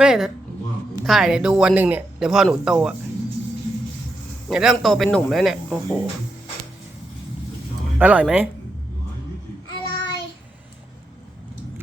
ไม่แต่ว่าผมถ่ายเนี่ยดูวันหนึ่งเนี่ยเดี๋ยวพอหนูโตอะเนี่ยเริ่มโตเป็นหนุ่มแล้วเนี่ยโอ้โหอร่อยไหมหลายมิติอร่อย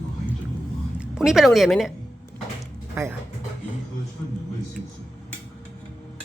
หลายจักรวาลพรุ่งนี้ไปโรงเรียนไหมเนี่ยไปอะอินเคอร์ชั่นยังไม่สิ้นสุด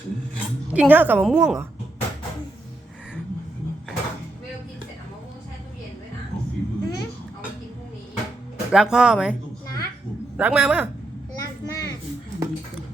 ผมเห็นกินข้าวกับมะม่วงเหรอเวลกินเสร็จเอามะม่วงแช่ตู้เย็นด้วยนะเอาฝีมือของเขาเอาไปกินพรุ่งนี้อีกรักพ่อไหมต้องเข้าควบรักมาก มั้ยรักมาก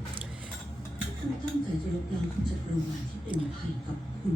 คุณตั้งใจจะลบล้างทุกจักรวาลที่เป็นภัยกับคุณ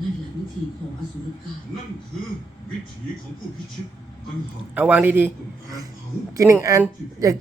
นั่นแหละวิธีของอสุรกายนั่นคือวิถีของผู้พิชิตตั้งหากเอาวางดีต้องแผดเผากินหนึ่งอันที่อย่า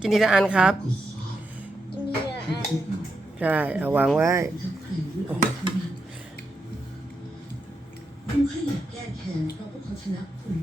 กินทีละอันครับก็ทราบกินเยอะที่อันทุกหน่อยใช่ เอาวางไว้ทั้งใครด้วยอะไรทั้งนั้นคุณแค่อยากแก้แค้นเพราะพวกเขาชนะคุณ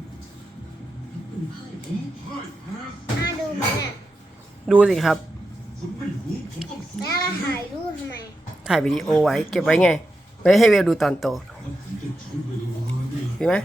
และคุณพ่ายแพ้พ่ายแพ้น่าดูไหมเนี่ย ดูสิครับคุณไม่รู้ผมต้องสู้แล้วเราถ่ายรูปทำไมถ่ายวิดีโอไว้เก็บไว้ไง ไว้ให้เวลดูตอนโตแล้วผมจะใช้เวลานี่ดีไหม